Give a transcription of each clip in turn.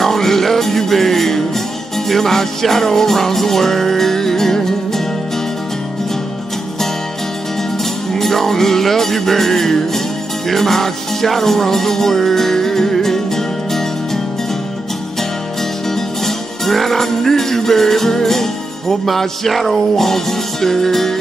gonna love you, babe, till my shadow runs away. I'm gonna love you, babe, till my shadow runs away. And I need you, baby, hope my shadow wants to stay.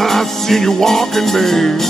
I seen you walking, babe.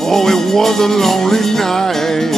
Oh, it was a lonely night.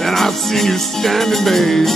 And I seen you standing, babe,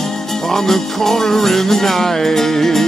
on the corner in the night.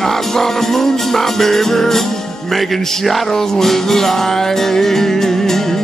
I saw the moon, my baby, making shadows with light.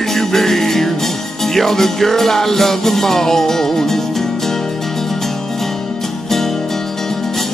Need you, babe. You're the girl I love the most.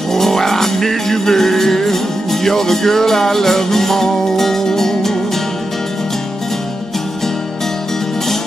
Oh, well, I need you, babe. You're the girl I love the most.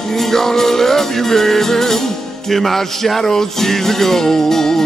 I'm gonna love you, baby, till my shadow sees the ghost.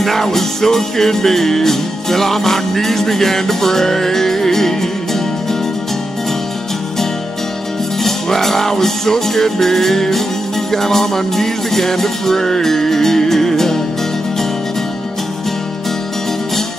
And I was so scared, babe, till on my knees began to pray. Well, I was so scared, babe, got on my knees, began to pray.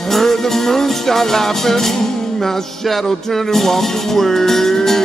Heard the moon start laughing, my shadow turned and walked away.